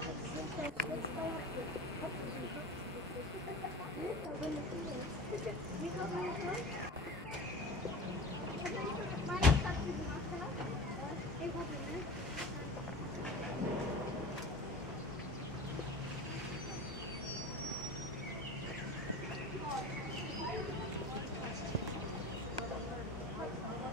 Thank you.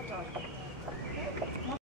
Idź. Zmoczą.